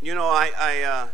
You know, I, I, uh,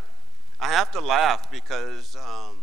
I have to laugh because um,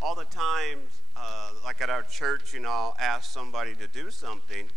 all the times, uh, like at our church, you know, I'll ask somebody to do something,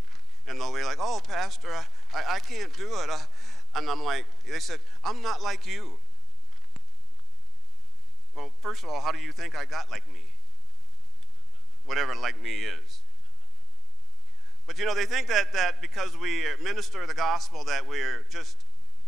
and they'll be like, oh, Pastor, I, I, I can't do it. I, and I'm like, they said, I'm not like you. Well, first of all, how do you think I got like me? Whatever like me is. But you know, they think that, that because we minister the gospel that we're just,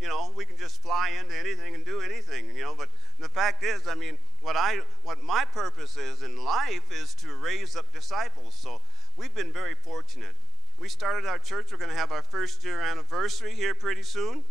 you know, we can just fly into anything and do anything, you know. But the fact is, I mean, what I what my purpose is in life is to raise up disciples. So we've been very fortunate. We started our church. We're going to have our first year anniversary here pretty soon.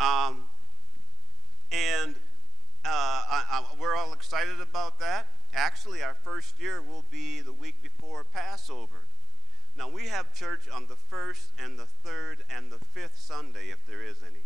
Um, and uh, I, I, we're all excited about that. Actually, our first year will be the week before Passover. Now, we have church on the first and the third and the fifth Sunday, if there is any.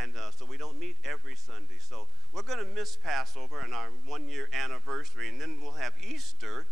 And uh, so we don't meet every Sunday. So we're going to miss Passover and our one year anniversary, and then we'll have Easter,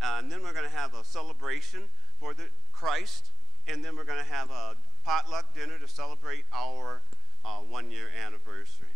uh, and then we're going to have a celebration for the Christ, and then we're going to have a potluck dinner to celebrate our uh, one year anniversary.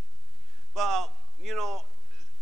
Well, you know,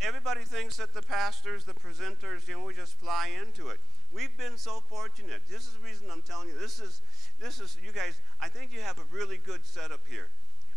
everybody thinks that the pastors, the presenters, you know, we just fly into it. We've been so fortunate. This is the reason I'm telling you. This is, this is, you guys, I think you have a really good setup here.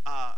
Uh,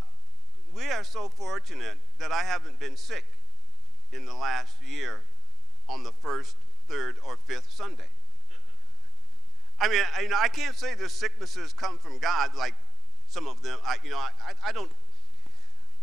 we are so fortunate that I haven't been sick in the last year on the first, third, or fifth Sunday. I mean, I, you know, I can't say the sicknesses come from God like some of them. I, you know, I, I, I don't.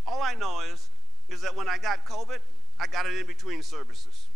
All I know is, is that when I got COVID, I got it in between services.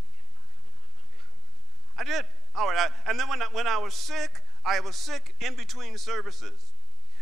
I did. All right. and then when I, when I was sick, I was sick in between services.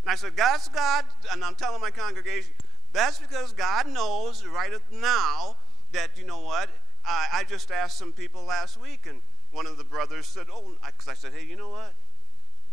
And I said, God's God, and I'm telling my congregation, that's because God knows right now that, you know what, I, I just asked some people last week, and one of the brothers said, oh, because I, said, hey, you know what?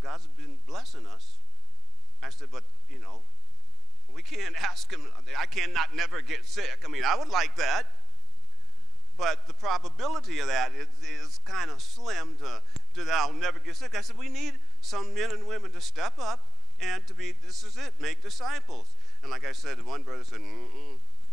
God's been blessing us. I said, but, you know, we can't ask him, I cannot never get sick. I mean, I would like that but the probability of that is, is kind of slim to, to that I'll never get sick. I said, we need some men and women to step up and to be, this is it, make disciples. And like I said, one brother said,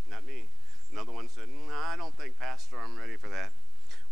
not me. Another one said, I don't think, Pastor, I'm ready for that.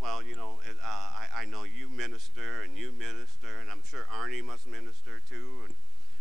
Well, you know, uh, I, I know you minister and you minister, and I'm sure Arnie must minister too. And,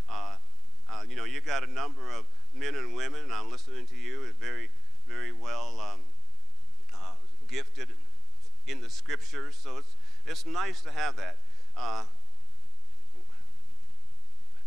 uh, uh, you know, you got a number of men and women, and I'm listening to you. It's very, very well um, gifted in the scriptures, so it's, it's nice to have that. Uh,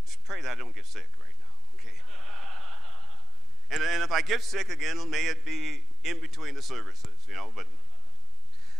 just pray that I don't get sick right? And, and if I get sick again, may it be in between the services, you know, but.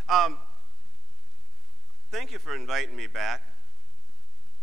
Um, thank you for inviting me back.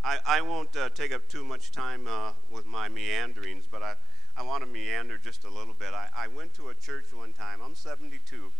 I, I won't uh, take up too much time uh, with my meanderings, but I, I want to meander just a little bit. I, I went to a church one time. I'm 72.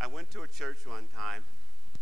I went to a church one time,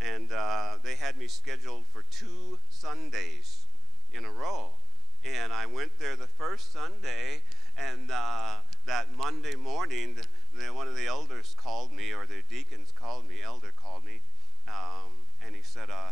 and uh, they had me scheduled for two Sundays in a row. And I went there the first Sunday, and uh, that Monday morning, the, the, one of the elders called me, or the deacons called me, elder called me, um, and he said, uh,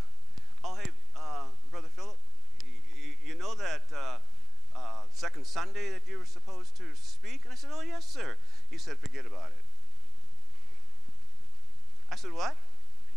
"Oh, hey, uh, brother Philip, you, you know that uh, uh, second Sunday that you were supposed to speak?" And I said, "Oh, yes, sir." He said, "Forget about it." I said, What?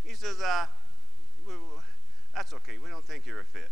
He says, uh, That's okay. We don't think you're a fit.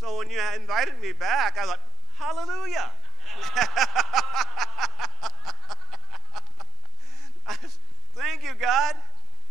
So when you invited me back, I thought, Hallelujah. Thank you, God.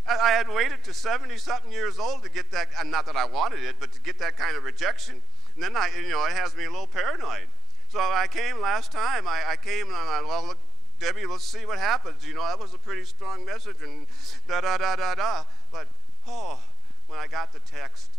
I, had waited to 70 something years old to get that, not that I wanted it, but to get that kind of rejection. And then I, you know, it has me a little paranoid. So I came last time. I, I came and I, well, look, Debbie, let's see what happens. You know, that was a pretty strong message and da da da da da. But, oh, when I got the text,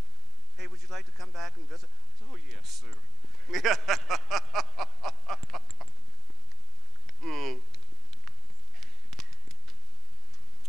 hey, would you like to come back and visit? Oh, yes, sir. mm.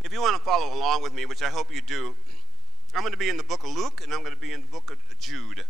If you want to follow along with me, which I hope you do, I'm going to be in the book of Luke and I'm going to be in the book of Jude.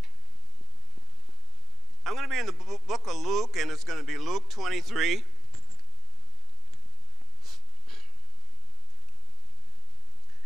I'm going to be in the book of Luke, and it's going to be Luke 23.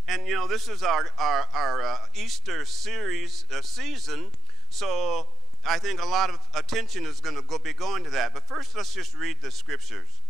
And you know, this is our, our, our uh, Easter series uh, season, so I think a lot of attention is going to go, be going to that. But first, let's just read the scriptures.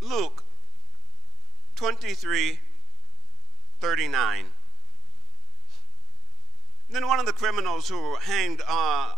Luke 23 39. Then one of the criminals who were hanged, uh,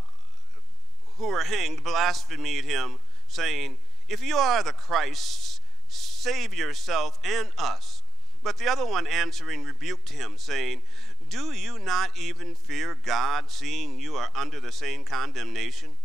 who were hanged, blasphemed him, saying, "If you are the Christ, save yourself and us." But the other one answering rebuked him, saying, Do you not even fear God, seeing you are under the same condemnation?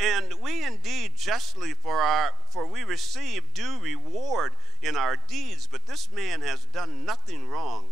And we indeed justly for our for we receive due reward in our deeds, but this man has done nothing wrong.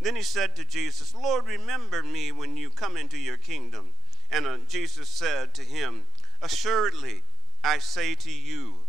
Then he said to Jesus, Lord, remember me when you come into your kingdom. And uh, Jesus said to him, Assuredly, I say to you,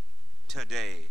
today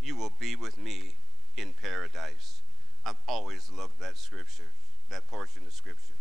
you will be with me in paradise. I've always loved that scripture, that portion of scripture.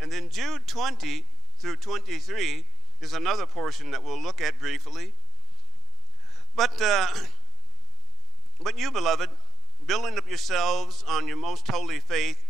And then Jude 20 through 23 is another portion that we'll look at briefly. But, uh, but you, beloved, building up yourselves on your most holy faith,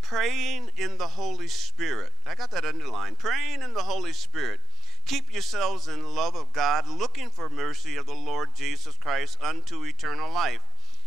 praying in the Holy Spirit. I got that underlined. Praying in the Holy Spirit. Keep yourselves in the love of God, looking for mercy of the Lord Jesus Christ unto eternal life.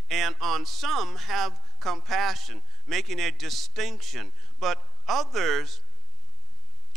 And on some have compassion, making a distinction, but others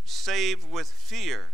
save with fear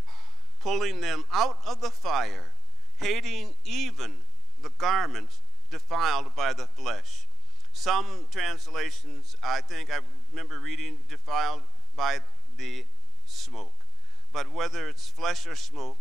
pulling them out of the fire, hating even the garments defiled by the flesh. Some translations, I think I remember reading, defiled by the smoke. But whether it's flesh or smoke,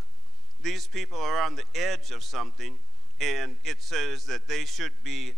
these people are on the edge of something, and it says that they should be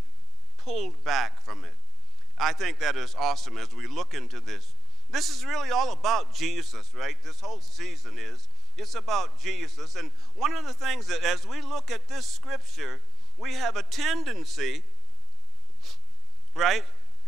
pulled back from it. I think that is awesome as we look into this. This is really all about Jesus, right? This whole season is. It's about Jesus. And one of the things that, as we look at this scripture, we have a tendency, right?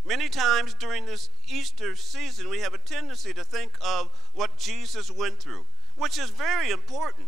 Many times during this Easter season, we have a tendency to think of what Jesus went through, which is very important.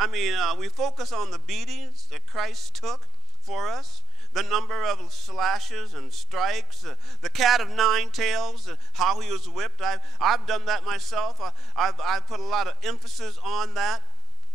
I mean, uh, we focus on the beatings that Christ took for us the number of slashes and strikes, uh, the cat of nine tails, uh, how he was whipped. I've, I've done that myself. I, have I've put a lot of emphasis on that.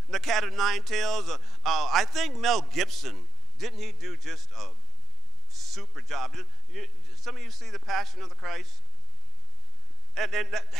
The cat of nine tails. Uh, uh, I think Mel Gibson, didn't he do just a super job? Did, some of you see The Passion of the Christ? And, that,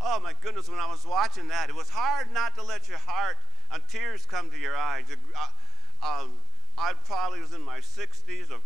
oh my goodness, when I was watching that, it was hard not to let your heart and tears come to your eyes. Uh, um, I probably was in my 60s or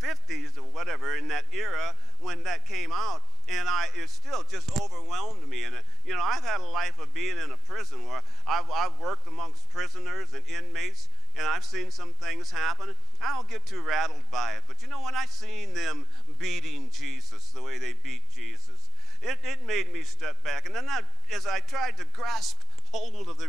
50s or whatever in that era when that came out, and I it still just overwhelmed me. And you know, I've had a life of being in a prison where I've, I've worked amongst prisoners and inmates, and I've seen some things happen. I don't get too rattled by it, but you know, when I seen them beating Jesus the way they beat Jesus, it, it made me step back. And then I, as I tried to grasp hold of the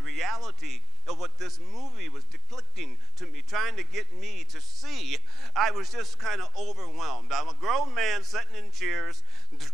reality of what this movie was depicting to me, trying to get me to see, I was just kind of overwhelmed. I'm a grown man sitting in chairs,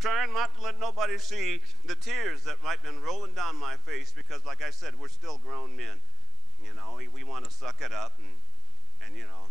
trying not to let nobody see the tears that might have been rolling down my face because, like I said, we're still grown men. You know, we, we want to suck it up and, and, you know,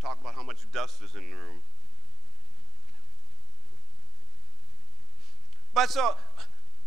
talk about how much dust is in the room. But so,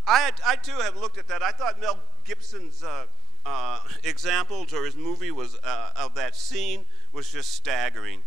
I, I too have looked at that. I thought Mel Gibson's uh, uh, examples or his movie was uh, of that scene was just staggering.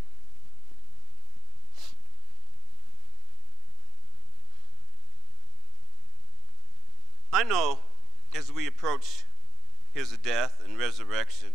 I know as we approach his death and resurrection,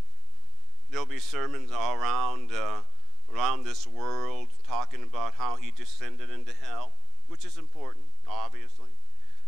there'll be sermons all around uh, around this world talking about how he descended into hell, which is important, obviously.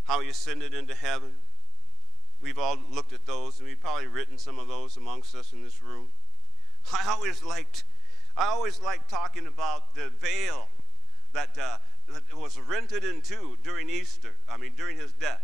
How he ascended into heaven We've all looked at those, and we've probably written some of those amongst us in this room. I always liked, I always liked talking about the veil that, uh, that was rented in two during Easter. I mean, during his death.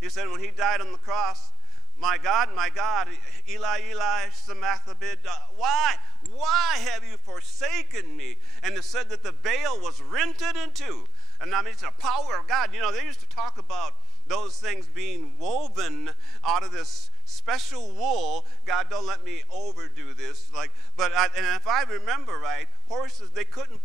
He said when he died on the cross, my God, my God, Eli, Eli, Samachabid, uh, why, why have you forsaken me? And it said that the veil was rented in two. And I mean, it's the power of God. You know, they used to talk about those things being woven out of this special wool. God, don't let me overdo this. Like, but I, and if I remember right, horses they couldn't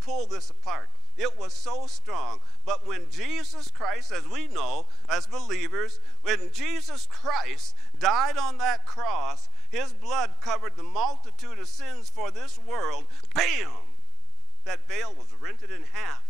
pull this apart. It was so strong. But when Jesus Christ, as we know as believers, when Jesus Christ died on that cross, His blood covered the multitude of sins for this world. Bam! That veil was rented in half.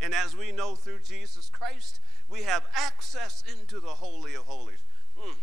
And as we know through Jesus Christ, we have access into the Holy of Holies. Mm.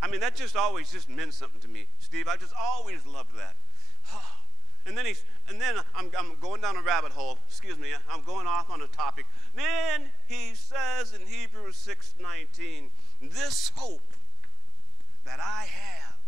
I mean, that just always just meant something to me, Steve. I just always loved that. And then he's, and then I'm, I'm going down a rabbit hole. Excuse me, I'm going off on a topic. Then he says in Hebrews 6:19, "This hope that I have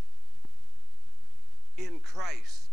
in Christ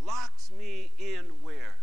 locks me in where?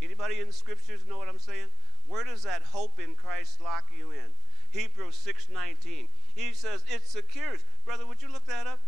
Anybody in the scriptures know what I'm saying? Where does that hope in Christ lock you in? Hebrews 6:19. He says it secures. Brother, would you look that up?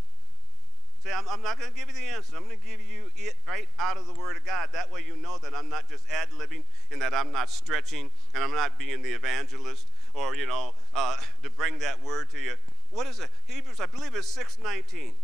Say, I'm, I'm not going to give you the answer. I'm going to give you it right out of the Word of God. That way you know that I'm not just ad libbing and that I'm not stretching and I'm not being the evangelist or, you know, uh, to bring that word to you. What is it? Hebrews, I believe it's 619.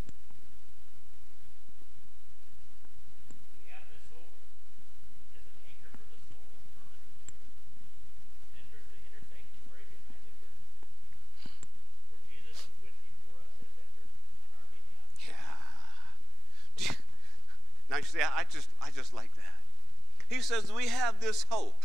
Now you see, I just, I just like that. He says we have this hope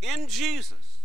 in Jesus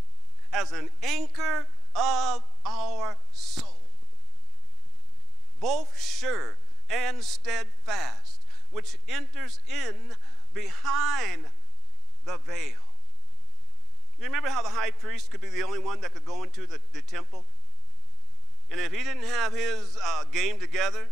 as an anchor of our soul, both sure and steadfast, which enters in behind the veil. You remember how the high priest could be the only one that could go into the, the temple? And if he didn't have his uh, game together,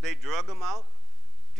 they drug him out.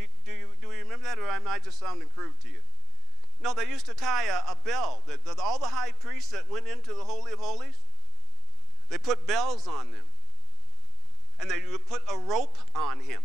Do, do, you, do you remember that, or am I just sounding crude to you? No, they used to tie a, a bell. The, the, all the high priests that went into the Holy of Holies, they put bells on them. And they would put a rope on him.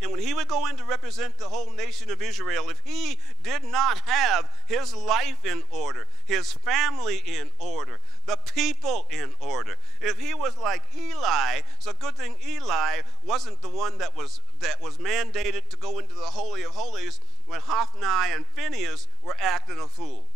And when he would go in to represent the whole nation of Israel, if he did not have his life in order, his family in order, the people in order, if he was like Eli, it's a good thing Eli wasn't the one that was that was mandated to go into the holy of holies when Hophni and Phineas were acting a fool.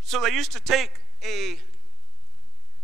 So they used to take a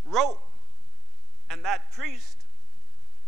rope, and that priest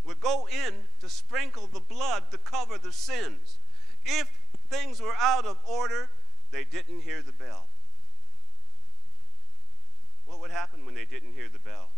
would go in to sprinkle the blood to cover the sins. If things were out of order, they didn't hear the bell. What would happen when they didn't hear the bell?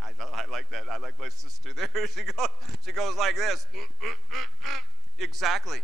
I, I like that. I like my sister there. She goes, she goes like this. exactly.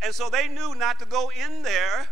And so they knew not to go in there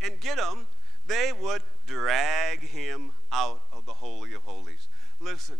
and get him. They would drag him out of the Holy of Holies. Listen,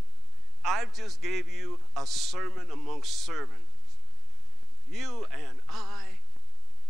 I just gave you a sermon among sermons. You and I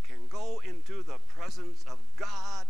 can go into the presence of God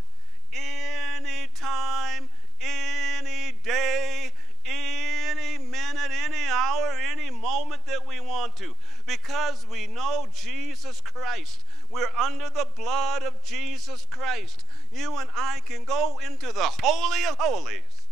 anytime, any day, any minute, any hour, any moment that we want to. Because we know Jesus Christ. We're under the blood of Jesus Christ. You and I can go into the Holy of Holies.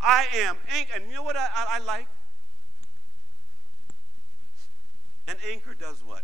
I am, and you know what I, I, I like? An anchor does what?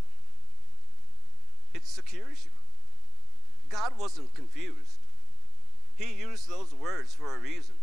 It secures you. God wasn't confused. He used those words for a reason.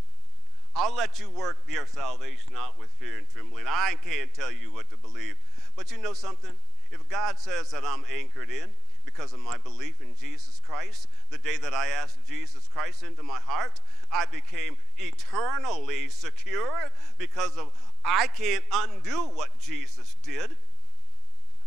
I'll let you work your salvation out with fear and trembling. I can't tell you what to believe. But you know something? If God says that I'm anchored in because of my belief in Jesus Christ, the day that I asked Jesus Christ into my heart, I became eternally secure because of I can't undo what Jesus did.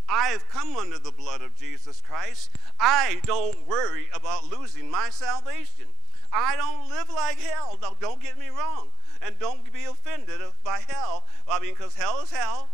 I have come under the blood of Jesus Christ. I don't worry about losing my salvation. I don't live like hell. Now, don't get me wrong. And don't be offended by hell. I mean, because hell is hell.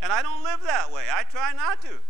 And I don't live that way. I try not to.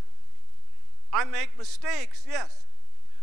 I make mistakes, yes.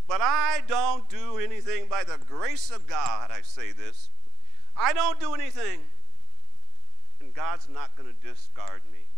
But I don't do anything by the grace of God, I say this. I don't do anything and God's not going to discard me.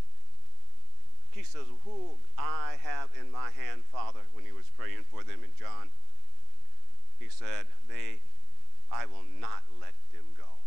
He says, Who I have in my hand, Father, when he was praying for them in John, he said, They, I will not let them go.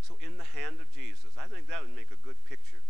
So, in the hand of Jesus, I think that would make a good picture.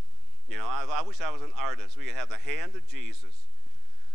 You know, I, I wish I was an artist. We could have the hand of Jesus.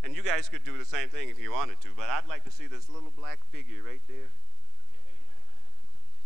And you guys could do the same thing if you wanted to, but I'd like to see this little black figure right there.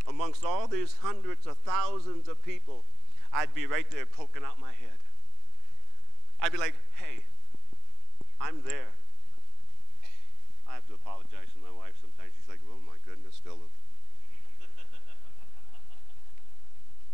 Amongst all these hundreds of thousands of people, I'd be right there poking out my head. I'd be like, hey, I'm there. I have to apologize to my wife sometimes. She's like, oh my goodness, Philip.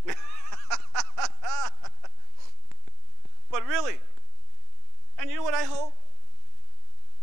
but really, and you know what I hope?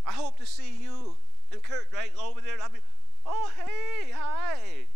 I hope to see you and Kurt right over there. I'll be, oh, hey, hi.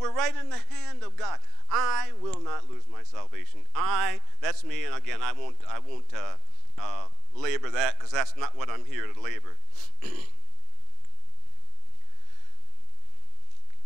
We're right in the hand of God. I will not lose my salvation. I, that's me, and again, I won't, I won't uh, uh, labor that because that's not what I'm here to labor.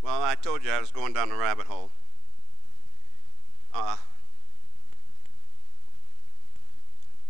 well, I told you I was going down the rabbit hole. Uh,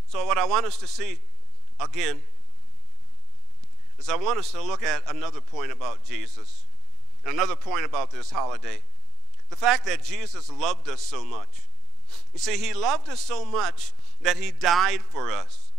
so, what I want us to see again is I want us to look at another point about Jesus, another point about this holiday. The fact that Jesus loved us so much. You see, he loved us so much that he died for us.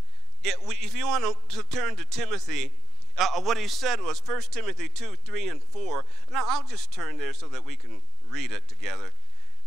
It, if you want to, to turn to Timothy, uh, uh what he said was 1 Timothy 2, 3, and 4. Now, I'll just turn there so that we can read it together.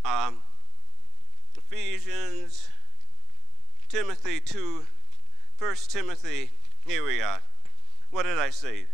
Um, Ephesians, Timothy 2, 1 Timothy, here we are. What did I say?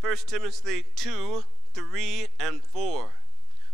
1 Timothy 2, 3, and 4.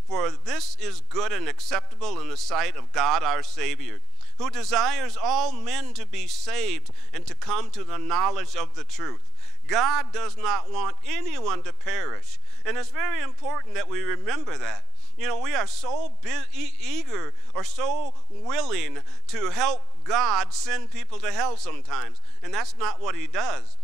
For this is good and acceptable in the sight of God our Savior, who desires all men to be saved and to come to the knowledge of the truth. God does not want anyone to perish. And it's very important that we remember that. You know, we are so e eager or so willing to help God send people to hell sometimes, and that's not what he does.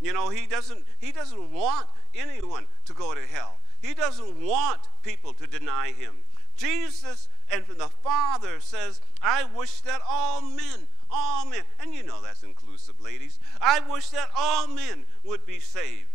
You know, he doesn't he doesn't want anyone to go to hell. He doesn't want people to deny him. Jesus and the Father says, I wish that all men, all men, and you know that's inclusive, ladies. I wish that all men would be saved.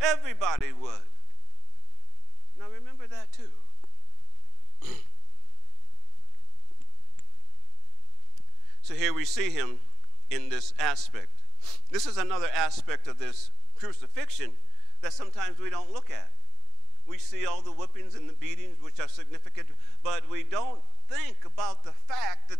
Everybody would. Now remember that too. so here we see him in this aspect. This is another aspect of this crucifixion that sometimes we don't look at. We see all the whippings and the beatings, which are significant, but we don't think about the fact that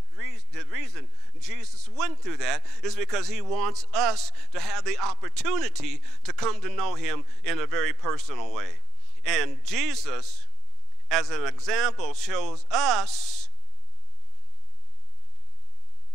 the reason Jesus went through that is because he wants us to have the opportunity to come to know him in a very personal way. And Jesus, as an example, shows us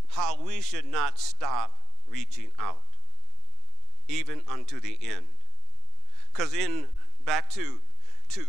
how we should not stop reaching out, even unto the end. Because in back to to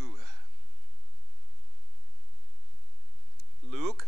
Luke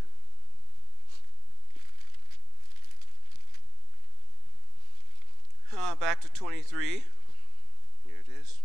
uh, back to 23. Here it is.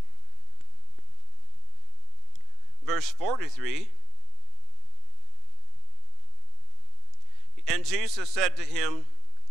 Verse 43. And Jesus said to him,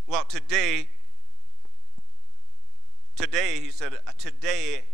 Well, today today, he said, uh, today,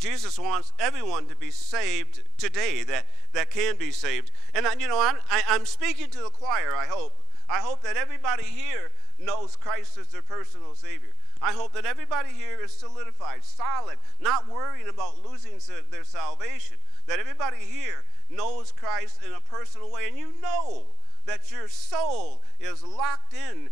Jesus wants everyone to be saved today that, that can be saved. And, you know, I'm, I, i am speaking to the choir, I hope. I hope that everybody here knows Christ as their personal Savior. I hope that everybody here is solidified, solid, not worrying about losing their salvation. That everybody here knows Christ in a personal way. And you know that your soul is locked in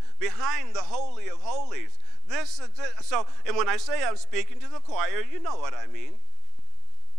behind the Holy of Holies. This is so, and when I say I'm speaking to the choir, you know what I mean.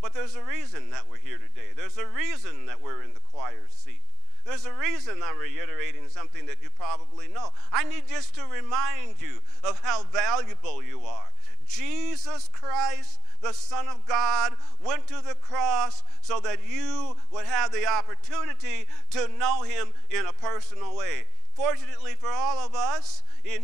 But there's a reason that we're here today. There's a reason that we're in the choir seat. There's a reason I'm reiterating something that you probably know. I need just to remind you of how valuable you are. Jesus Christ, the Son of God, went to the cross so that you would have the opportunity to know him in a personal way. Fortunately for all of us in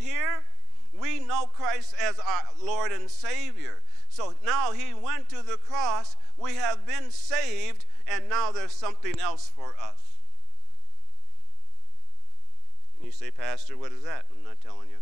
here, we know Christ as our Lord and Savior. So now he went to the cross. We have been saved, and now there's something else for us. You say, Pastor, what is that? I'm not telling you.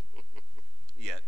Yet.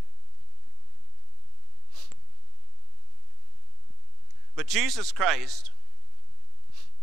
But Jesus Christ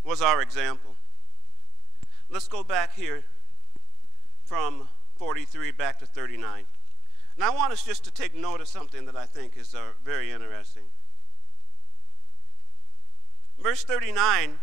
was our example. Let's go back here from 43 back to 39. And I want us just to take note of something that I think is uh, very interesting. Verse 39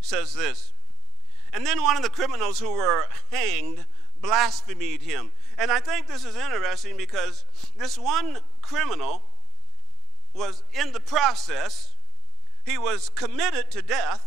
says this And then one of the criminals who were hanged blasphemed him. And I think this is interesting because this one criminal was in the process, he was committed to death.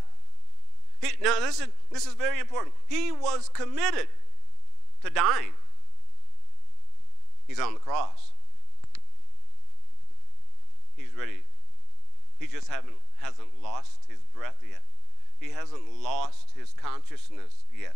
He, now, listen, this is very important. He was committed to dying. He's on the cross. He's ready. He just haven't, hasn't lost his breath yet. He hasn't lost his consciousness yet.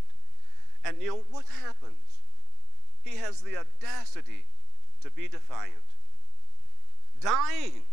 And you know what happens? He has the audacity to be defiant. Dying.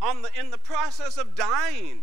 On the, in the process of dying,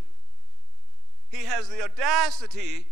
he has the audacity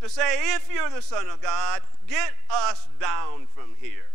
to say, If you're the Son of God, get us down from here.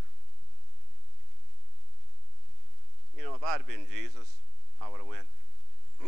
You know, if I'd have been Jesus, I would have went,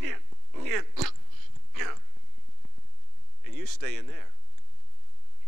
yeah, yeah, yeah. and you stay in there.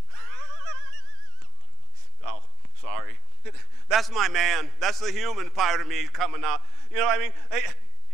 oh, sorry. That's my man. That's the human part of me coming out. You know what I mean?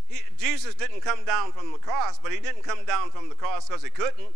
He, Jesus didn't come down from the cross, but he didn't come down from the cross because he couldn't.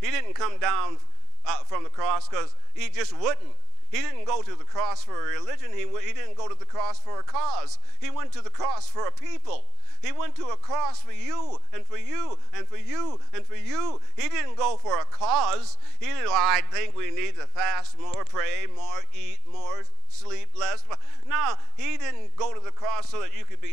He didn't come down uh, from the cross because he just wouldn't. He didn't go to the cross for a religion. He, he didn't go to the cross for a cause. He went to the cross for a people. He went to a cross for you and for you and for you and for you. He didn't go for a cause. He didn't, I think we need to fast more, pray more, eat more, sleep less. No, he didn't go to the cross so that you could be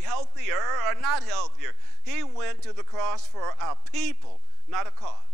healthier or not healthier. He went to the cross for a people, not a cause.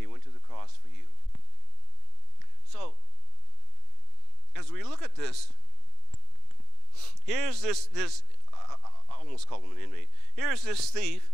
He went to the cross for you. So, as we look at this, here's this, this I almost call him an inmate. Here's this thief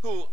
who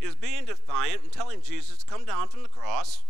is being defiant and telling Jesus come down from the cross.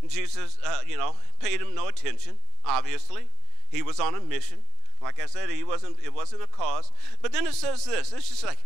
And Jesus, uh, you know, paid him no attention, obviously. He was on a mission. Like I said, he wasn't, it wasn't a cause. But then it says this. It's just like,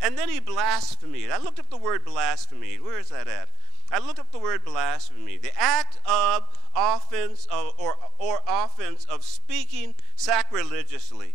and then he blasphemed. I looked up the word blasphemy. Where is that at? I looked up the word blasphemy. The act of offense of, or, or offense of speaking sacrilegiously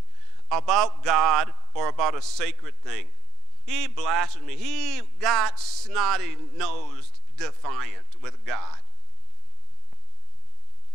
about God or about a sacred thing. He blasphemed me. He got snotty nosed defiant with God.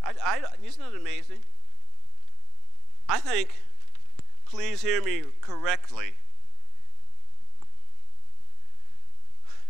I, I, isn't it amazing? I think, please hear me correctly,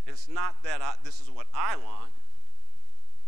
It's not that I, this is what I want,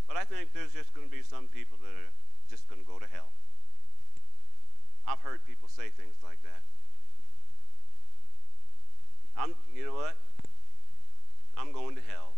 but I think there's just going to be some people that are just going to go to hell. I've heard people say things like that. I'm, you know what? I'm going to hell.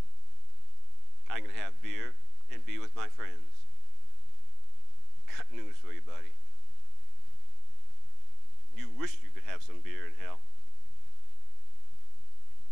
Going to have beer and be with my friends. Got news for you, buddy. You wish you could have some beer in hell.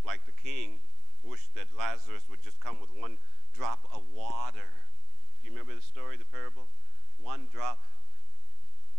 Like the king wish that Lazarus would just come with one drop of water. You remember the story, the parable? One drop.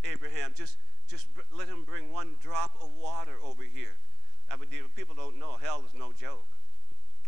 Abraham, just, just let him bring one drop of water over here. I mean, people don't know hell is no joke.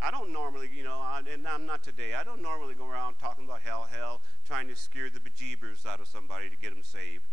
I don't normally, you know, and I'm not today. I don't normally go around talking about hell, hell, trying to scare the bejeebers out of somebody to get them saved.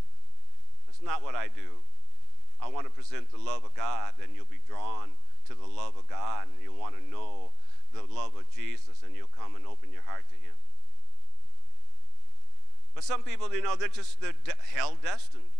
That's not what I do. I want to present the love of God, and you'll be drawn to the love of God and you want to know the love of Jesus and you'll come and open your heart to him. But some people, you know, they're just they're de- hell destined.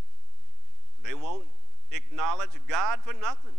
They won't acknowledge God for nothing.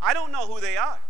I don't know who they are.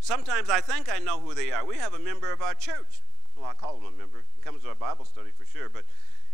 Sometimes I think I know who they are. We have a member of our church. Well, I call him a member. He comes to our Bible study for sure. But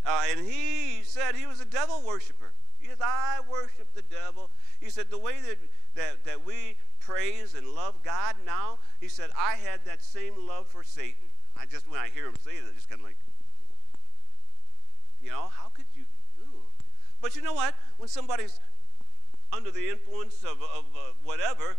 uh, and he said he was a devil worshiper. He said, I worship the devil. He said, the way that, that, that we praise and love God now, he said, I had that same love for Satan. I just, when I hear him say that, I just kind of like, you know, how could you? Ooh. But you know what? When somebody's under the influence of, of uh, whatever,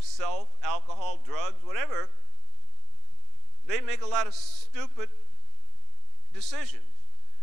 self, alcohol, drugs, whatever, they make a lot of stupid decisions.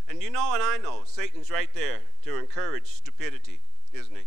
And you know and I know Satan's right there to encourage stupidity, isn't he?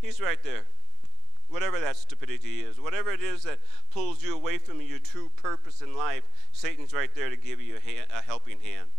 He's right there. Whatever that stupidity is, whatever it is that pulls you away from your true purpose in life, Satan's right there to give you a, hand, a helping hand.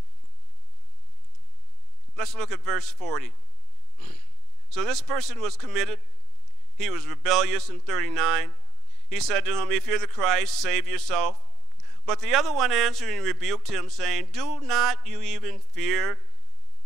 Let's look at verse 40. So this person was committed. He was rebellious in 39. He said to him, If you're the Christ, save yourself. But the other one answering rebuked him, saying, Do not you even fear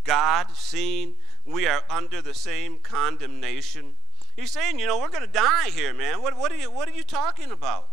God, seeing we are under the same condemnation? He's saying, you know, we're going to die here, man. What, what, are you, what are you talking about?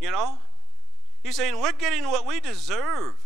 You know? He's saying, we're getting what we deserve.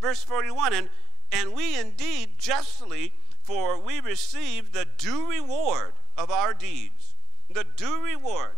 Verse 41, and, and we indeed justly, for we receive the due reward of our deeds. The due reward.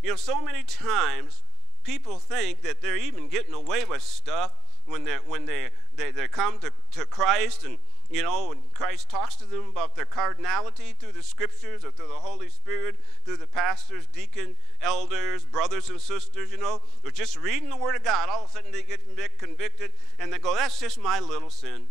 You know, so many times people think that they're even getting away with stuff when, they're, when they, they, they come to, to Christ and you know, when Christ talks to them about their cardinality through the scriptures or through the Holy Spirit, through the pastors, deacon, elders, brothers and sisters, you know, or just reading the Word of God, all of a sudden they get convicted and they go, that's just my little sin.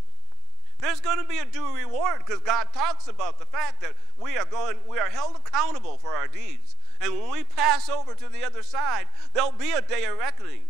There's going to be a due reward because God talks about the fact that we are going, we are held accountable for our deeds. And when we pass over to the other side, there'll be a day of reckoning.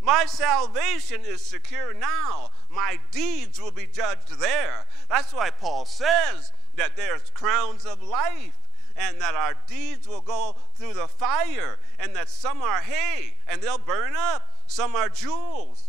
My salvation is secure now. My deeds will be judged there. That's why Paul says that there's crowns of life and that our deeds will go through the fire and that some are hay and they'll burn up. Some are jewels.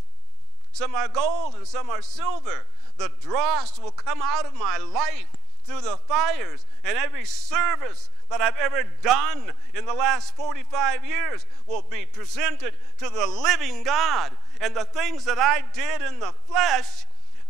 Some are gold and some are silver. The dross will come out of my life through the fires and every service that I've ever done in the last 45 years will be presented to the living God. And the things that I did in the flesh,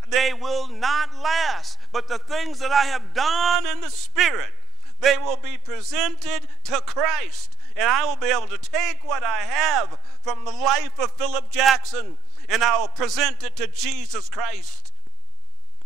they will not last. But the things that I have done in the Spirit, they will be presented to Christ. And I will be able to take what I have from the life of Philip Jackson and I will present it to Jesus Christ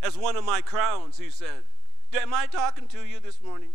as one of my crowns, he said. Am I talking to you this morning?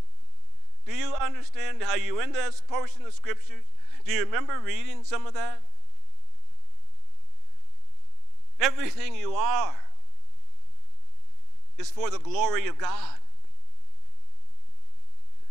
Do you understand how you in this portion of scriptures? Do you remember reading some of that? Everything you are is for the glory of God.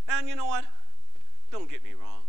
And you know what? Don't get me wrong.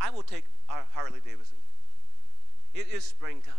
I will take our Harley Davidson. It is springtime.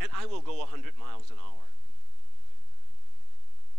And I will go 100 miles an hour.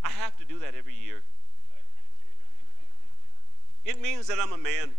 I have to do that every year. It means that I'm a man.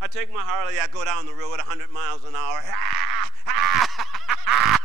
I take my Harley, I go down the road 100 miles an hour,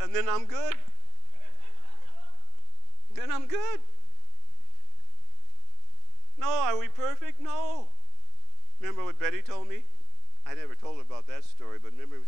and then I'm good. Then I'm good. No, are we perfect? No. Remember what Betty told me? I never told her about that story, but remember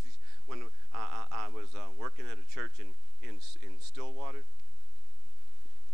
when uh, I was uh, working at a church in, in, in Stillwater?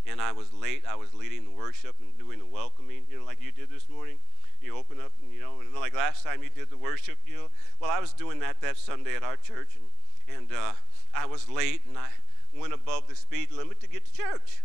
And I was late. I was leading the worship and doing the welcoming, you know, like you did this morning. You open up, and you know, and like last time you did the worship, you know. Well, I was doing that that Sunday at our church, and and uh, I was late, and I went above the speed limit to get to church.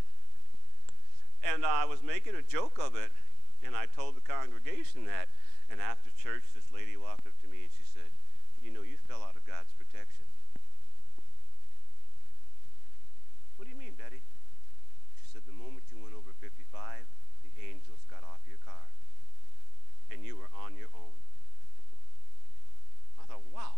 And I was making a joke of it, and I told the congregation that. And after church, this lady walked up to me and she said, "You know, you fell out of God's protection." What do you mean, Betty? said the moment you went over 55, the angels got off your car and you were on your own. I thought, wow,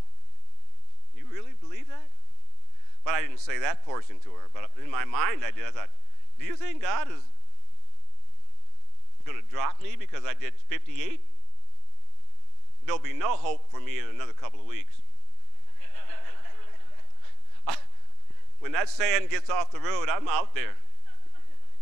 you really believe that? But I didn't say that portion to her. But in my mind, I did. I thought, do you think God is going to drop me because I did 58? There'll be no hope for me in another couple of weeks. when that sand gets off the road, I'm out there.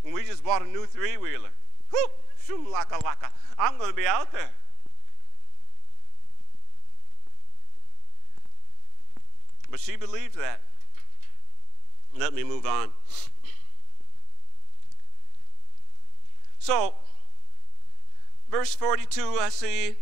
And we just bought a new three wheeler. Whoop, shoom laka laka. I'm going to be out there. But she believed that. Let me move on. So, verse 42, I see,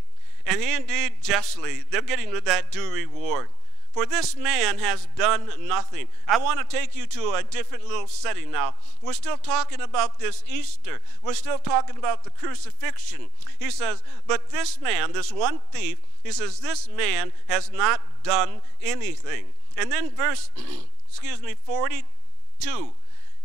and he indeed justly, they're getting that due reward. For this man has done nothing. I want to take you to a different little setting now. We're still talking about this Easter. We're still talking about the crucifixion. He says, But this man, this one thief, he says, This man has not done anything. And then verse, excuse me, 42.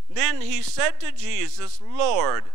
Then he said to Jesus, Lord,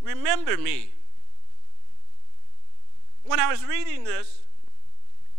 remember me. When I was reading this,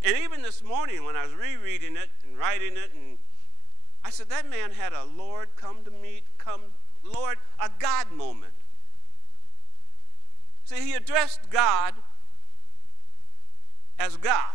and even this morning when I was rereading it and writing it, and I said, that man had a Lord come to meet, come, Lord, a God moment. See, he addressed God as God.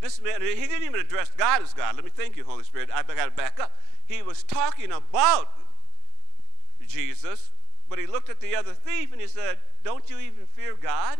This man, he didn't even address God as God. Let me thank you, Holy Spirit. I got to back up. He was talking about Jesus, but he looked at the other thief and he said, Don't you even fear God?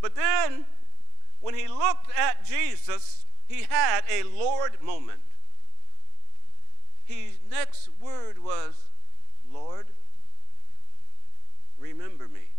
But then, when he looked at Jesus, he had a Lord moment. His next word was, Lord, remember me.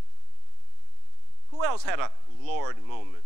Who else had a Lord moment?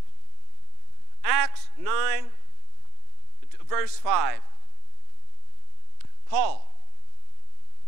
Acts 9, verse 5. Paul,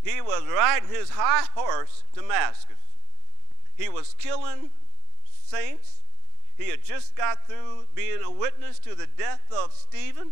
he was riding his high horse to Damascus. He was killing saints. He had just got through being a witness to the death of Stephen,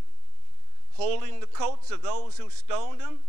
holding the coats of those who stoned him,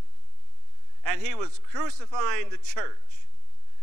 and he was crucifying the church.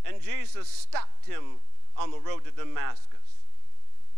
And Jesus stopped him on the road to Damascus,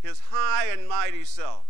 his high and mighty self.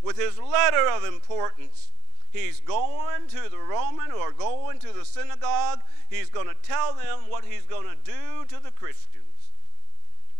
With his letter of importance, he's going to the Roman or going to the synagogue. He's going to tell them what he's going to do to the Christians.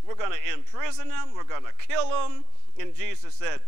We're going to imprison them, we're going to kill them. And Jesus said,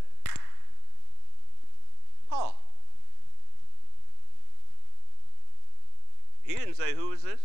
Paul. He didn't say, Who is this?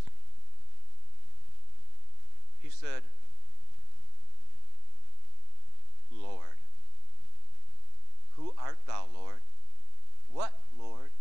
He said, Lord. Who art thou, Lord? What, Lord?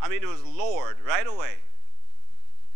I mean, it was Lord right away.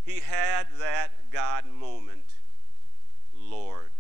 He had that God moment, Lord.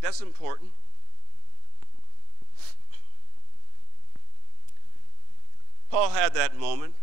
That's important. Paul had that moment,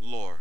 Lord.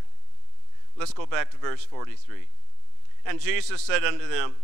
Let's go back to verse 43. And Jesus said unto them,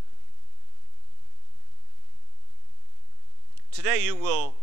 Today you will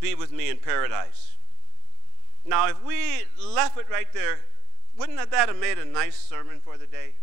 be with me in paradise. Now, if we left it right there, wouldn't that have made a nice sermon for the day?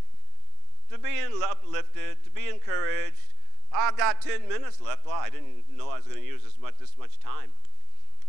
To be uplifted, to be encouraged. I got 10 minutes left. Well, I didn't know I was going to use this much, this much time.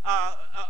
Uh, uh,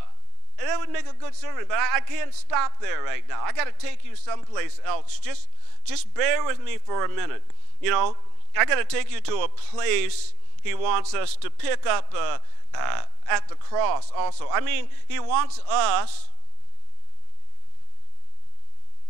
and that would make a good sermon, but I, I can't stop there right now. I got to take you someplace else. Just, just bear with me for a minute. You know, I got to take you to a place he wants us to pick up uh, uh, at the cross also. I mean, he wants us.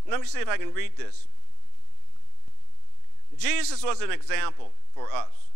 Let me see if I can read this. Jesus was an example for us.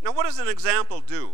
Now, what does an example do?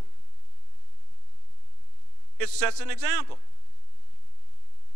It sets an example.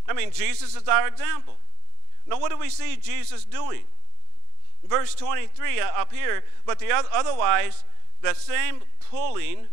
I mean, Jesus is our example. Now, what do we see Jesus doing? Verse 23 uh, up here, but the otherwise, the same pulling.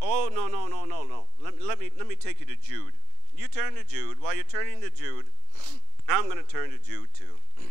Oh, no, no, no, no, no. Let, let, me, let me take you to Jude. You turn to Jude. While you're turning to Jude, I'm going to turn to Jude too.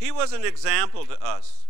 he was an example to us.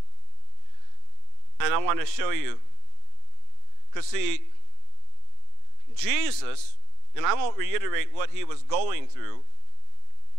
And I want to show you. Because, see, Jesus, and I won't reiterate what he was going through,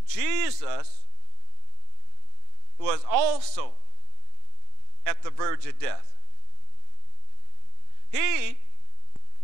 Jesus was also at the verge of death. He,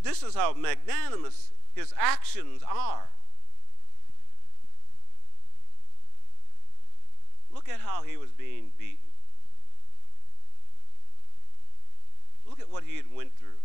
this is how magnanimous his actions are. Look at how he was being beaten. Look at what he had went through.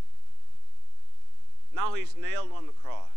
Now he's nailed on the cross.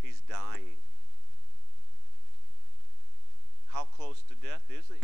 He's dying. How close to death is he?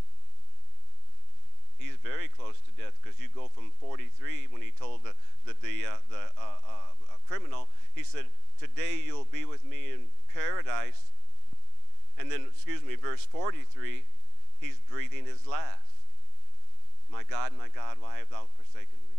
He's very close to death because you go from 43 when he told the, the, the, uh, the uh, uh, criminal, he said, Today you'll be with me in paradise. And then, excuse me, verse 43, he's breathing his last. My God, my God, why have thou forsaken me?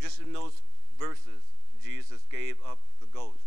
Just in those verses, Jesus gave up the ghost.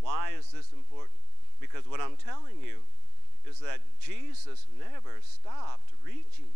Why is this important? Because what I'm telling you is that Jesus never stopped reaching.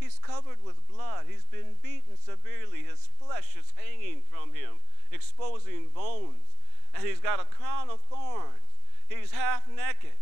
He's covered with blood. He's been beaten severely. His flesh is hanging from him, exposing bones. And he's got a crown of thorns. He's half naked.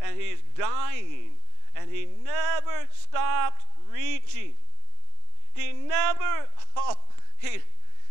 And he's dying. And he never stopped reaching. He never, oh, he,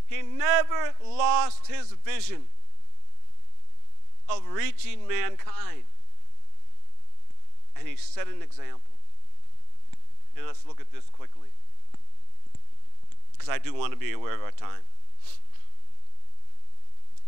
he never lost his vision of reaching mankind. And he set an example. And let's look at this quickly. Because I do want to be aware of our time.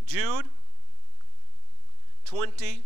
Jude 20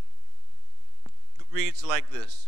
reads like this.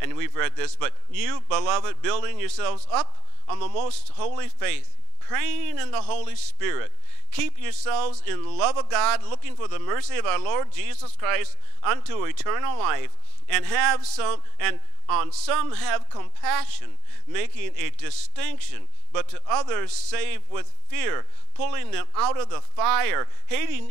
And we've read this, but you, beloved, building yourselves up on the most holy faith, praying in the Holy Spirit. Keep yourselves in love of God, looking for the mercy of our Lord Jesus Christ unto eternal life, and have some and on some have compassion, making a distinction, but to others save with fear, pulling them out of the fire, hating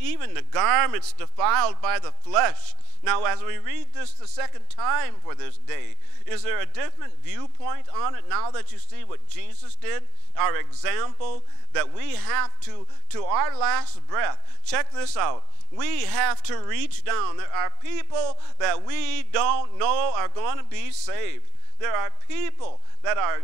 even the garments defiled by the flesh. Now, as we read this the second time for this day, is there a different viewpoint on it now that you see what Jesus did? Our example that we have to, to our last breath. Check this out we have to reach down. There are people that we don't know are going to be saved. There are people that are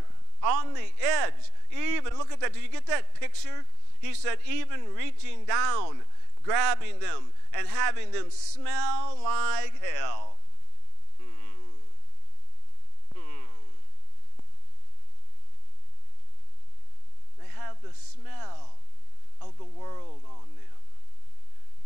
on the edge. Even, look at that. Did you get that picture? He said, even reaching down, grabbing them, and having them smell like hell. Hmm. Hmm. They have the smell of the world on them.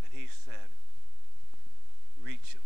And he said, reach him.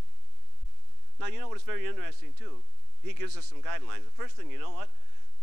Now, you know what is very interesting, too? He gives us some guidelines. The first thing, you know what?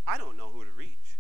I don't know who to reach.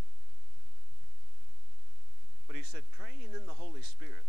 But he said, praying in the Holy Spirit,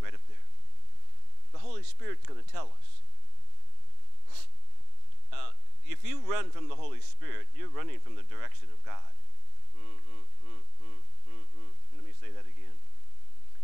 right up there. The Holy Spirit's going to tell us. Uh, if you run from the Holy Spirit, you're running from the direction of God. Mm, mm, mm, Let me say that again.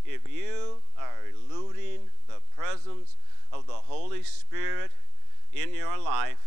If you are eluding the presence of the Holy Spirit in your life,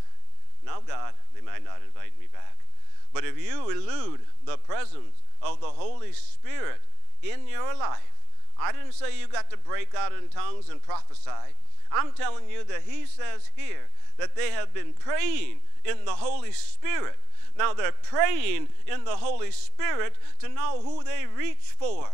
now God, they might not invite me back, but if you elude the presence of the Holy Spirit in your life, I didn't say you got to break out in tongues and prophesy. I'm telling you that he says here that they have been praying in the Holy Spirit. Now they're praying in the Holy Spirit to know who they reach for.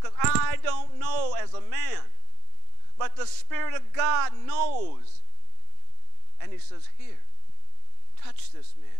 Because I don't know as a man. But the Spirit of God knows. And he says, Here, touch this man,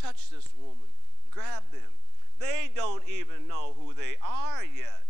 touch this woman, grab them. They don't even know who they are yet.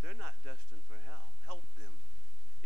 But they're not destined for hell. Help them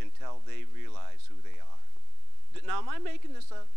until they realize who they are. Now, am I making this up?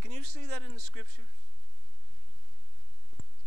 Can you see that in the scriptures?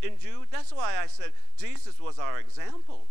in Jude. That's why I said Jesus was our example.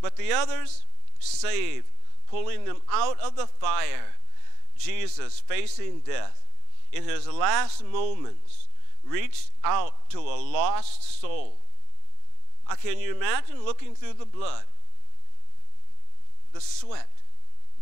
But the others save, pulling them out of the fire. Jesus, facing death, in his last moments, reached out to a lost soul. Uh, can you imagine looking through the blood, the sweat,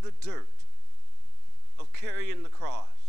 the dirt of carrying the cross?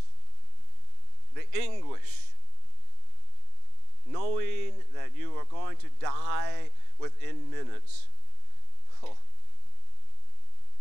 the anguish, knowing that you are going to die within minutes. Oh.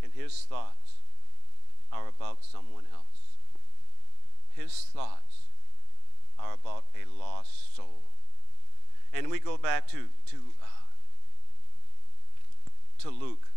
And his thoughts are about someone else. His thoughts are about a lost soul. And we go back to, to, uh, to Luke.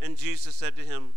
And Jesus said to him,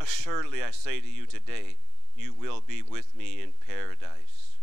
Assuredly I say to you today, you will be with me in paradise.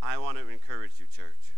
I want to encourage you, church,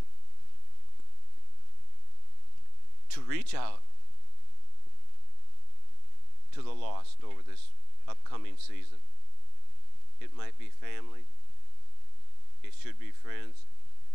to reach out to the lost over this upcoming season. It might be family, it should be friends,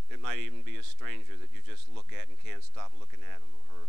it might even be a stranger that you just look at and can't stop looking at him or her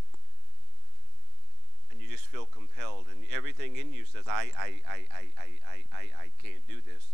and you just feel compelled, and everything in you says, I, I, I, I, I, I, I can't do this.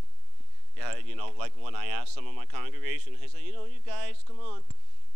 Yeah, you know, like when I asked some of my congregation, they said, you know, you guys, come on.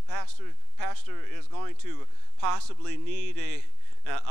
Pastor, pastor is going to possibly need a,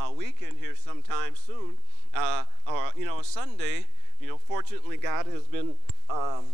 a weekend here sometime soon, uh, or you know, a Sunday. You know, fortunately, God has been. Um,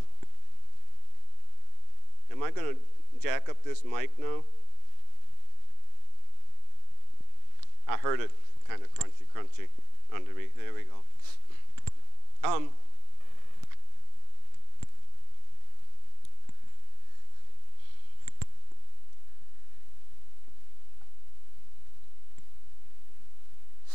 am I going to jack up this mic now? I heard it kind of crunchy, crunchy under me. There we go. Um,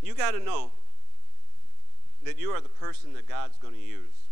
you got to know that you are the person that God's going to use.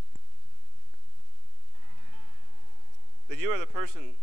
That you are the person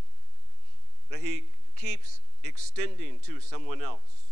that He keeps extending to someone else.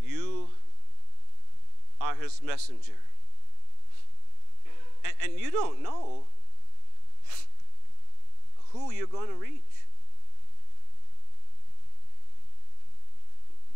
You are His messenger. And, and you don't know who you're going to reach.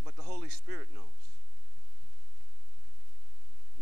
But the Holy Spirit knows.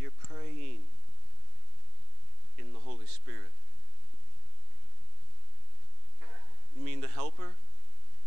You're praying in the Holy Spirit. You mean the helper?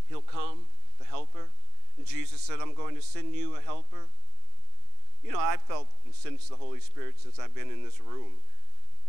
He'll come, the helper. And Jesus said, I'm going to send you a helper. You know, I felt since the Holy Spirit since I've been in this room.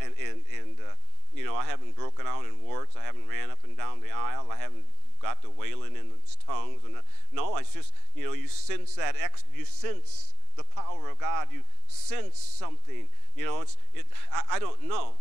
And, and, and uh, you know, I haven't broken out in warts. I haven't ran up and down the aisle. I haven't got to wailing in tongues. And uh, no, it's just, you know, you sense that, ex- you sense the power of God. You sense something. You know, it's, it, I, I don't know.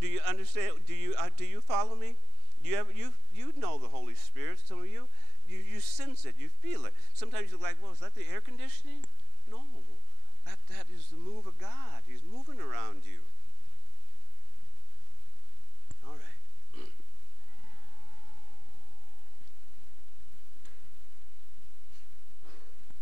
Do you understand? Do you, uh, do you follow me? You, ever, you, you know the Holy Spirit, some of you. You, you sense it, you feel it. Sometimes you're like, well, is that the air conditioning? No, that, that is the move of God. He's moving around you. All right.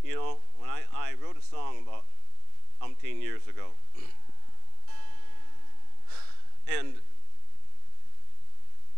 you know, when I, I wrote a song about umpteen years ago, and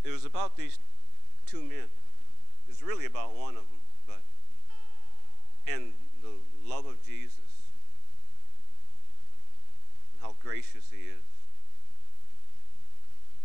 it was about these two men. It's really about one of them, but and the love of Jesus and how gracious he is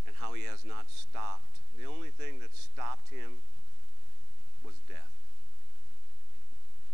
and how he has not stopped. The only thing that stopped him was death.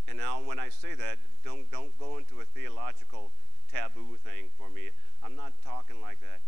And now when I say that, don't don't go into a theological taboo thing for me. I'm not talking like that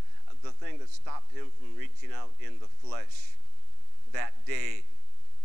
the thing that stopped him from reaching out in the flesh that day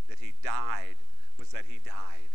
that he died was that he died.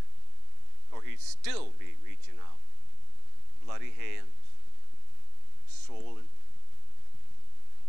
Or he'd still be reaching out. Bloody hands, swollen,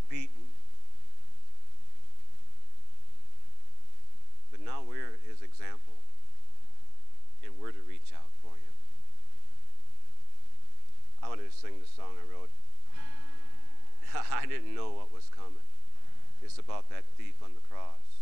beaten. But now we're his example, and we're to reach out for him. I wanted to sing the song I wrote. I didn't know what was coming. It's about that thief on the cross.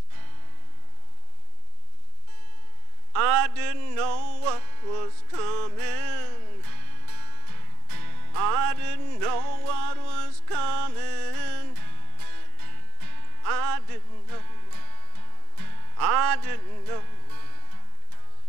I didn't know what was coming. I didn't know what was coming. I didn't know. I didn't know.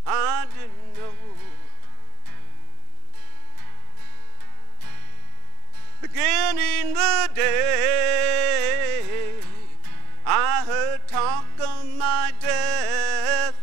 I didn't know. beginning the day. I heard talk of my death,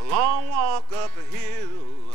a long walk up a hill,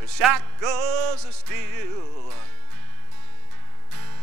and shackles of steel.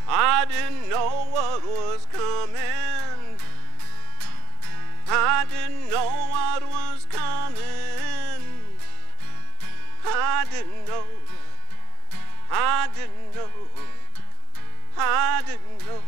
I didn't know what was coming. I didn't know what was coming. I didn't know. I didn't know. I didn't know.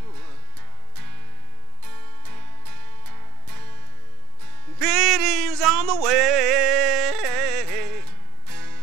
Beatings on the way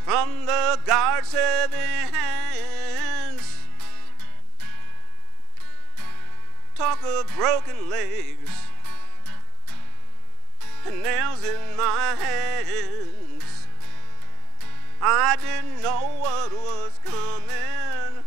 from the guards' heavy hands. Talk of broken legs and nails in my hands. I didn't know what was coming.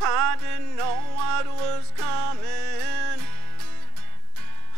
I didn't know what was coming.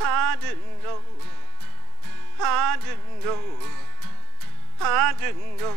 I didn't know. I didn't know. I didn't know.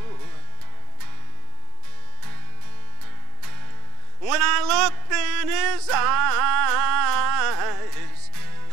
When I looked in his eyes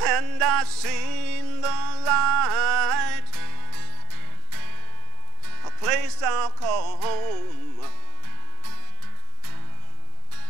and I've seen the light, a place I'll call home,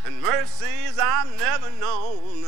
and mercies I've never known.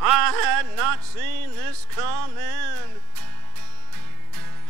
I had not seen this coming.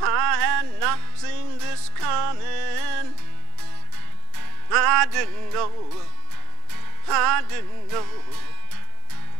I had not seen this coming. I didn't know. I didn't know.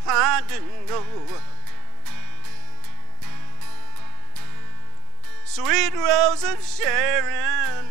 I didn't know. Sweet rose of Sharon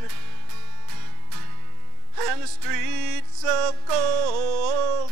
and the streets of gold.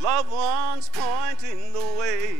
Loved ones pointing the way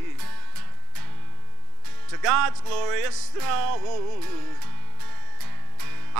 to God's glorious throne.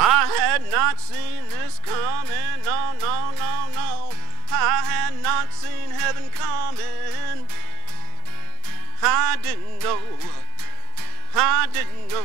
I had not seen this coming, no, no, no, no. I had not seen heaven coming. I didn't know, I didn't know,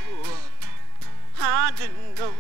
I didn't know.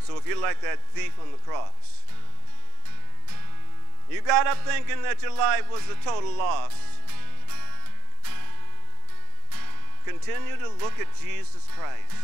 So if you're like that thief on the cross, you got up thinking that your life was a total loss. Continue to look at Jesus Christ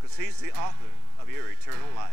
because he's the author of your eternal life.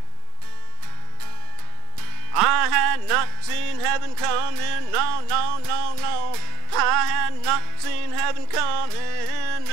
I had not seen heaven coming, no, no, no, no. I had not seen heaven coming.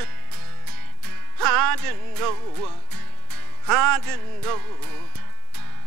I didn't know, I didn't know,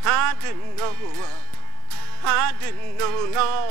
I didn't know, I didn't know, no.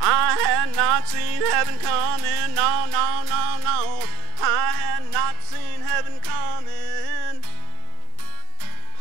I had not seen heaven coming, no, no, no, no. I had not seen heaven coming.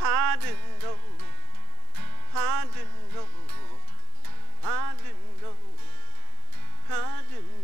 I didn't know, I didn't know, I didn't know, I didn't know.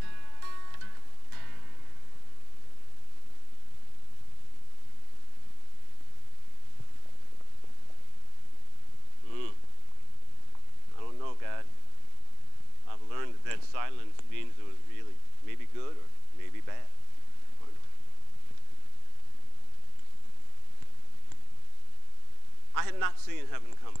Not seen heaven coming.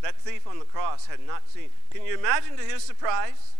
That thief on the cross had not seen. Can you imagine to his surprise?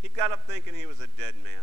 He got up thinking he was a dead man.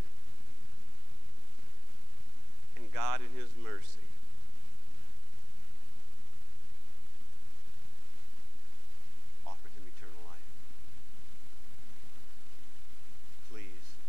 And God, in his mercy, offered him eternal life. Please,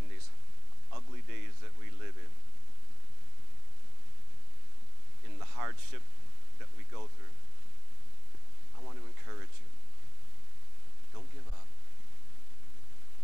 in these ugly days that we live in, in the hardship that we go through, I want to encourage you. Don't give up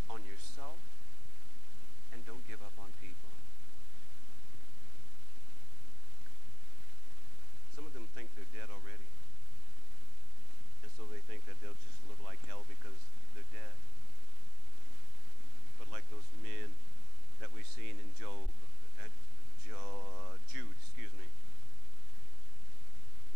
on yourself and don't give up on people. Some of them think they're dead already. And so they think that they'll just live like hell because they're dead. But like those men that we've seen in Job, at jo- Jude, excuse me,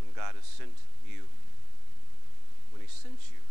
when God has sent you, when he sent you,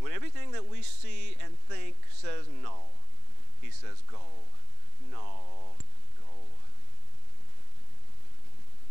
when everything that we see and think says no, he says go, no, go.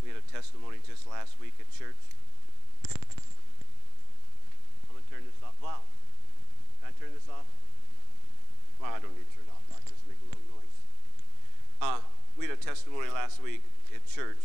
We had a testimony just last week at church. I'm going to turn this off. Wow. Can I turn this off? Well, I don't need to turn it off. I'll just make a little noise. Uh, we had a testimony last week at church.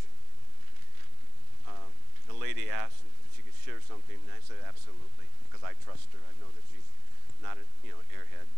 Um, a lady asked if she could share something, and I said absolutely, because I trust her. I know that she's not a you know airhead.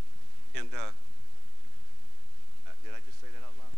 And uh, uh, did I just say that out loud?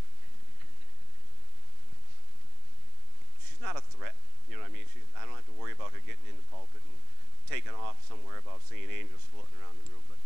she's not a threat. You know what I mean? She's, I don't have to worry about her getting in the pulpit and taking off somewhere about seeing angels floating around the room. But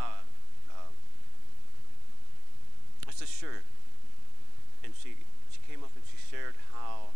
uh, um, I said, sure. And she, she came up and she shared how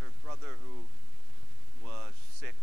her brother who was sick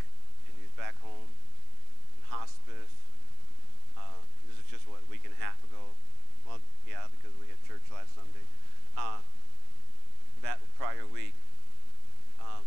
and he's back home in hospice. Uh, this is just, what, a week and a half ago? Well, yeah, because we had church last Sunday. Uh, that prior week, um,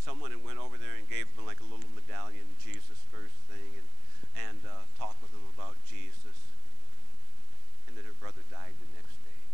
someone went over there and gave them like a little medallion, Jesus first thing, and, and uh, talked with them about Jesus. And then her brother died the next day.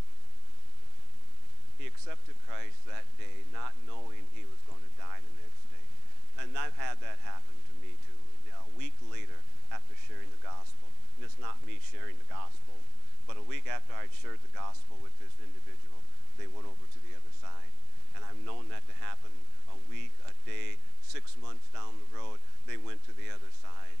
He accepted Christ that day, not knowing he was going to die the next day. And I've had that happen to me too. A week later, after sharing the gospel, and it's not me sharing the gospel, but a week after I'd shared the gospel with this individual, they went over to the other side. And I've known that to happen a week, a day, six months down the road. They went to the other side.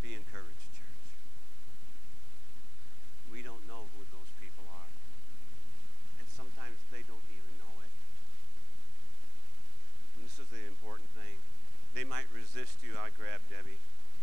Be encouraged, church. We don't know who those people are. And sometimes they don't even know it. And this is the important thing. They might resist you. I grab Debbie.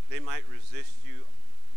They might resist you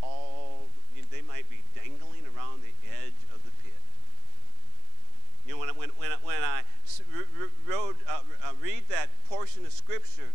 all, they might be dangling around the edge of the pit. You know, when, when, when, when I wrote, uh, uh, read that portion of Scripture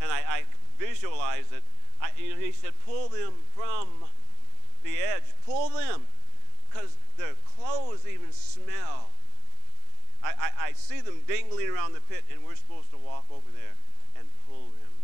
and I, I visualize it, I, you know, he said, pull them from the edge. Pull them because their clothes even smell. I, I, I see them dangling around the pit, and we're supposed to walk over there and pull them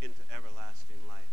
into everlasting life.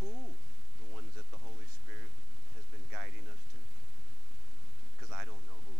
Who? The ones that the Holy Spirit has been guiding us to? Because I don't know who.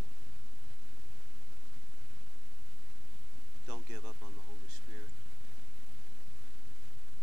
Don't give up on the Holy Spirit.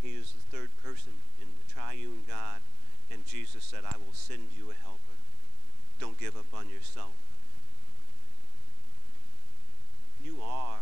He is the third person in the triune God, and Jesus said, I will send you a helper. Don't give up on yourself. You are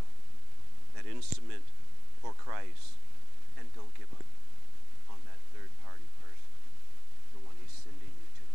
that instrument for Christ, and don't give up on that third party person, the one he's sending you to.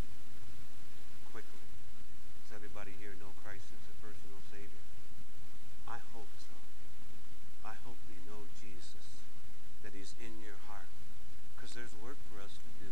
Quickly. Does everybody here know Christ as a personal Savior? I hope so. I hope you know Jesus, that he's in your heart, because there's work for us to do.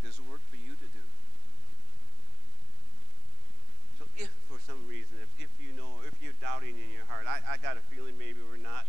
There's work for you to do. So if if, if you know, if you're doubting in your heart, I, I got a feeling maybe we're not,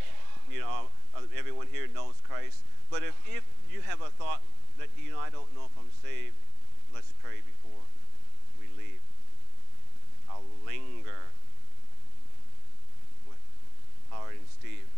you know, uh, everyone here knows Christ. But if, if you have a thought that, you know, I don't know if I'm saved, let's pray before we leave. I'll linger with Howard and Steve.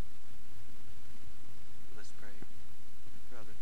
Let's pray. Brother,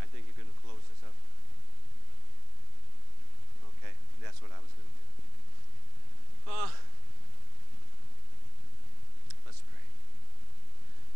I think you're going to close this up. Okay, that's what I was going to do. Uh, let's pray.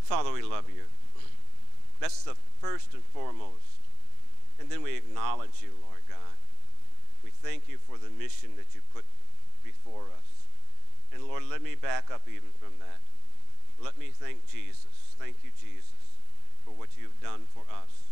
Father, we love you. That's the first and foremost. And then we acknowledge you, Lord God. We thank you for the mission that you put before us. And Lord, let me back up even from that. Let me thank Jesus. Thank you, Jesus, for what you've done for us.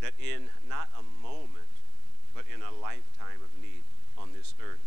That in not a moment, but in a lifetime of need on this earth,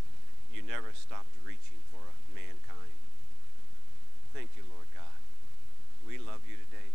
you never stopped reaching for mankind. Thank you, Lord God. We love you today.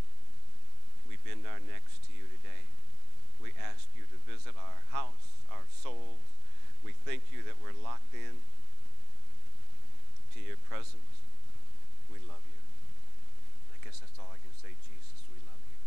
We bend our necks to you today. We ask you to visit our house, our souls. We thank you that we're locked in to your presence. We love you. I guess that's all I can say, Jesus. We love you.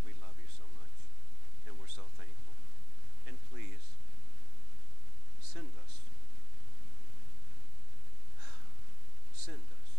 We love you so much, and we're so thankful. And please, send us send us.